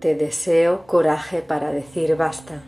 Te deseo coraje para decir basta.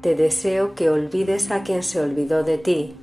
Te deseo que olvides a quien se olvidó de ti.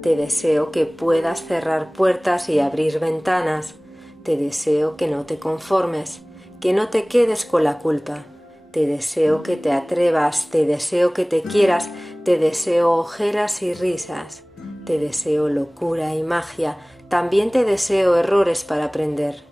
Te deseo que puedas cerrar puertas y abrir ventanas. Te deseo que no te conformes, que no te quedes con la culpa. Te deseo que te atrevas, te deseo que te quieras, te deseo ojeras y risas. Te deseo locura y magia, también te deseo errores para aprender.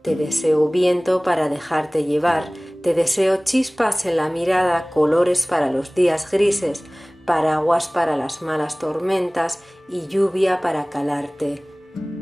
Te deseo viento para dejarte llevar, te deseo chispas en la mirada, colores para los días grises, paraguas para las malas tormentas y lluvia para calarte.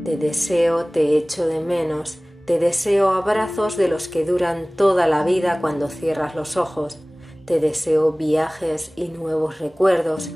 Te deseo, te echo de menos, te deseo abrazos de los que duran toda la vida cuando cierras los ojos. Te deseo viajes y nuevos recuerdos.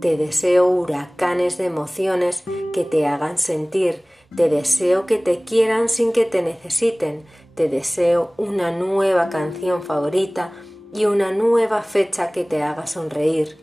Te deseo huracanes de emociones que te hagan sentir. Te deseo que te quieran sin que te necesiten. Te deseo una nueva canción favorita y una nueva fecha que te haga sonreír.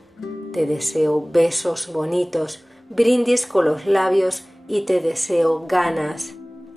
Te deseo besos bonitos, brindis con los labios y te deseo ganas,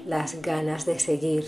las ganas de seguir.